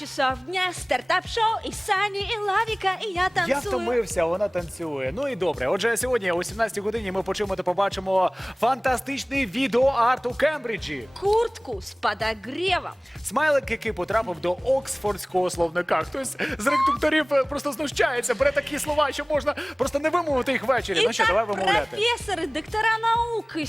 часов дня, стартап-шоу, и Саня, и Лавика, и я Я танцую. втомився, вона танцює. Ну і добре. Отже, сьогодні о 17 годині ми почуємо та побачимо фантастичний відеоарт у Кембриджі. Куртку с подогревом. Смайлик, який потрапив до Оксфордського словника. Хтось з редакторів е, просто знущається, бере такі слова, що можна просто не вимовити їх ввечері. ну що, давай Итак, вимовляти. профессоры, доктора наук,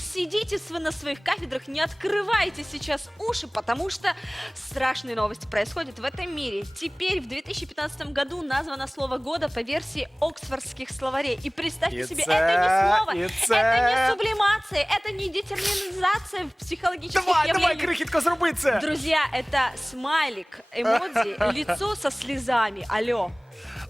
сидите вы на своих кафедрах, не открывайте сейчас уши, потому что страшные новости происходят в этом мире. Теперь в 2015 году названо слово года по версии оксфордских словарей. И представьте И себе, це, это не слово, и это це. не сублимация, это не детерминизация психологических Давай, явлений. давай, крихітко, зроби це! Друзья, это смайлик, эмодзи, лицо со слезами. Алло.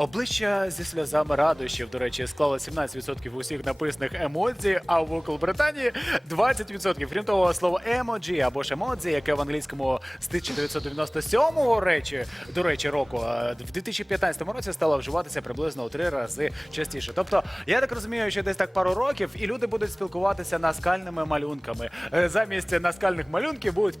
Обличчя зі сльозами радощів, до речі, склало 17% усіх написаних емодзі, а в Великобританії 20%. Крім того, слово емоджі або ж емодзі, яке в англійському з 1997 речі, до речі, року, в 2015 році стало вживатися приблизно у три рази частіше. Тобто, я так розумію, що десь так пару років, і люди будуть спілкуватися наскальними малюнками. Е, Замість наскальних малюнків будуть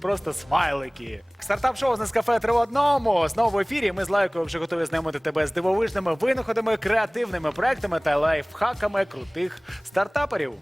просто смайлики. Стартап-шоу з Нескафе три в одному. Знову в ефірі. Ми з Лайкою вже готові знайомити тебе з дивовижними винаходами, креативними проектами та лайфхаками крутих стартаперів.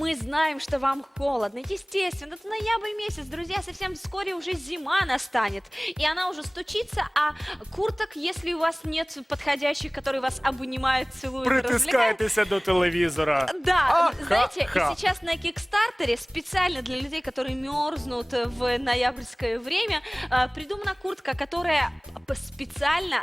Мы знаем, что вам холодно. Естественно, это ноябрь месяц, друзья, совсем вскоре уже зима настанет. И она уже стучится, а курток, если у вас нет подходящих, которые вас обнимают, целуют, развлекают, Притискайтеся до телевізора. Да, Ха-ха-ха. знаете, и сейчас на Кикстартере специально для людей, которые мерзнут в ноябрьское время, э, придумана куртка, которая п- специально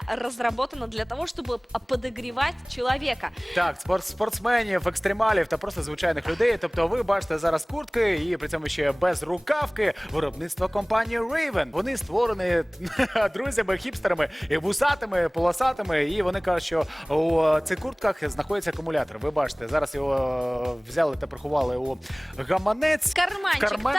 разработана для того, чтобы подогревать человека. Так, спорт, спортсменів, екстремалів та просто звичайних людей. Тобто, ви бачите зараз куртки і при цьому ще без рукавки виробництва компанії Raven. Вони створені друзями, хіпстерами і вусатими, полосатими. І вони кажуть, що у цих куртках знаходиться акумулятор. Ви бачите, зараз його е, взяли та приховали у гаманець. Карманчик. Карман.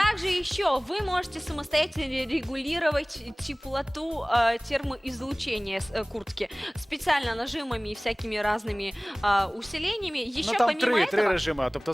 Также еще вы можете самостоятельно регулировать теплоту э, термоизлучения с- э, куртки специально нажимами и всякими разными э, усилениями. Еще ну там помимо три, этого, три режими. Тобто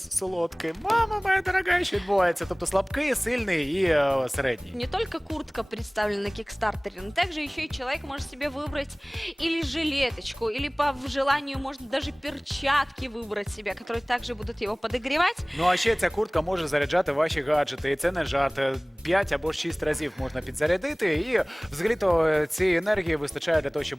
соло- солодкий, мама моя дорога, що відбувається. Тобто слабкий, сильний і е, середній. не только куртка представлена на Кикстартере, но также еще и человек может себе выбрать или жилеточку, или по в желанию можно даже перчатки выбрать себе, которые также будут его подогревать. Ну а ще ця куртка може заряджати ваші гаджети, і це не жарт. 5 або 6 разів можна підзарядити, і взагалі-то е, цієї енергії вистачає для того, щоб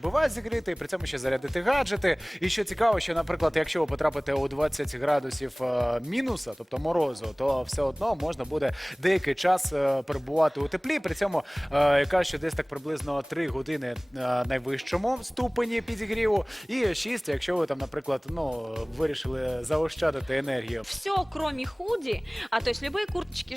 вас зігріти, і при цьому ще зарядити гаджети. І що цікаво, що, наприклад, якщо ви потрапите у 20 градусів е, мінуса, тобто морозу, то все одно можна буде деякий час е, перебувати у теплі. При цьому е, я кажу, що десь так приблизно 3 години на найвищому ступені підігріву, і 6, якщо ви там, наприклад, ну вирішили заощадити енергію. Все, кроме худи, а то есть любые курточки,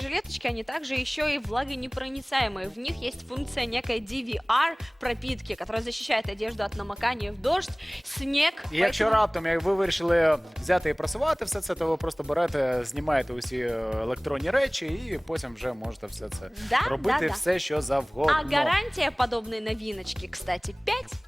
жилеточки, они также еще и влагонепроницаемые. В них есть функция некой DVR пропитки, которая защищает одежду от намокания в дождь, снег. І якщо Поэтому- раптом, як ви вирішили взяти і просувати все це, то ви просто берете, знімаєте усі е, електронні речі, і потім вже можете все це Да, робити да, да. все, що завгодно. А гарантия подобной новиночки, кстати,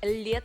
5 лет.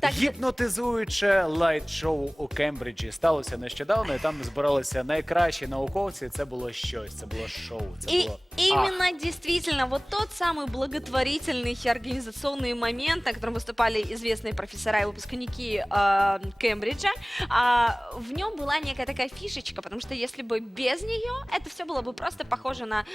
Так, Гіпнотизуюче лайт-шоу у Кембриджі сталося нещодавно, і там збиралися найкращі науковці. Це було щось, це було шоу. Це І було именно действительно вот тот самый благотворительный и организационный момент, на котором выступали известные профессора и выпускники э, Кембриджа, а, в нем была некая такая фишечка, потому что если бы без нее, это все было бы просто похоже на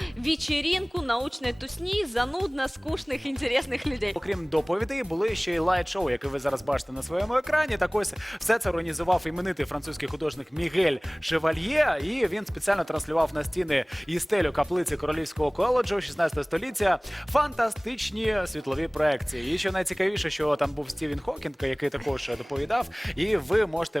вечеринку научной тусни занудно скучных интересных людей. Окрім доповідей, були ще й лайт-шоу, яке ви зараз бачите на своєму екрані. Так ось все це організував іменитий французький художник Мігель Шевальє, і він спеціально транслював на стіни і стелю каплиці Королівського коледжу 16 століття фантастичні світлові проекції. І що найцікавіше, що там був Стівен Хокінг, який також доповідав, і ви можете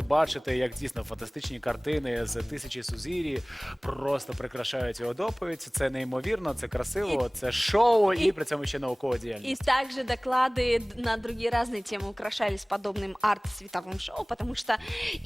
бачити, як дійсно фантастичні картини з тисячі сузірі просто прикрашають його доповідь. Це неймовірно, це красиво, це шоу, і, і- при цьому ще наукова діяльність. И также доклады д- на другие разные темы украшались подобным арт-световым шоу, потому что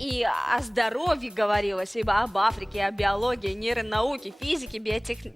и о здоровье говорилось, ибо об Африке, о биологии, нейронауке, физике, биотех-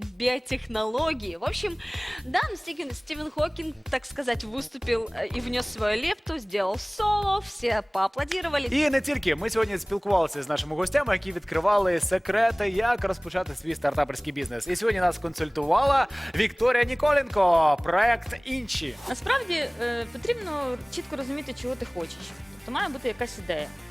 технологии. В общем, да, ну, Стивен, Стивен Хокинг, так сказать, выступил э, и внес свою лепту, сделал соло, все поаплодировали. І не тільки ми сьогодні спілкувалися з нашими гостями, які відкривали секрети, як розпочати свій стартаперський бізнес. І сьогодні нас консультувала Вікторія Ніколенко. Проект інші. Насправді е, потрібно чітко розуміти, чого ти хочеш. Тобто має бути якась ідея.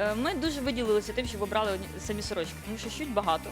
Е, Ми дуже виділилися тим, що обрали одні- самі сорочки, тому що щуть багато,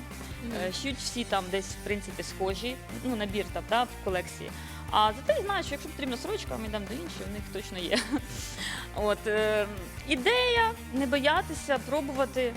е, щуть всі там десь в принципі схожі, ну набір там да, в колекції. А зате я знаю, що якщо потрібна сорочка, ми йдемо до іншої, в них точно є. От е, ідея не боятися, пробувати.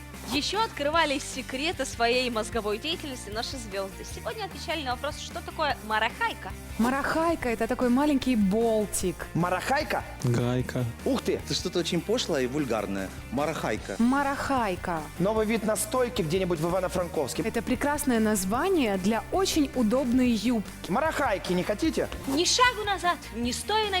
Еще открывали секреты своей мозговой деятельности наши звезды. Сегодня отвечали на вопрос, что такое марахайка. Марахайка – это такой маленький болтик. Марахайка? Гайка. Ух ты! Это что-то очень пошлое и вульгарное. Марахайка. Марахайка. Новый вид настойки где-нибудь в Ивано-Франковске. Это прекрасное название для очень удобной юбки. Марахайки не хотите? Ни шагу назад, не стоя на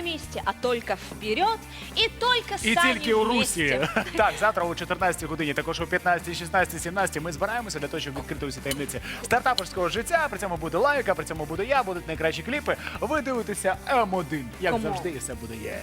месте, а только вперед и только І сами тільки у вместе. Русі. Так, завтра о 14 годині, також о 15, 16, 17 ми збираємося для того, щоб відкрити усі таємниці стартаперського життя. При цьому буде лайка, при цьому буду я, будуть найкращі кліпи. Ви дивитеся М1. Як завжди, і все буде є.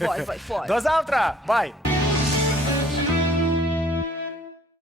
Бой, бой. До завтра! Бай!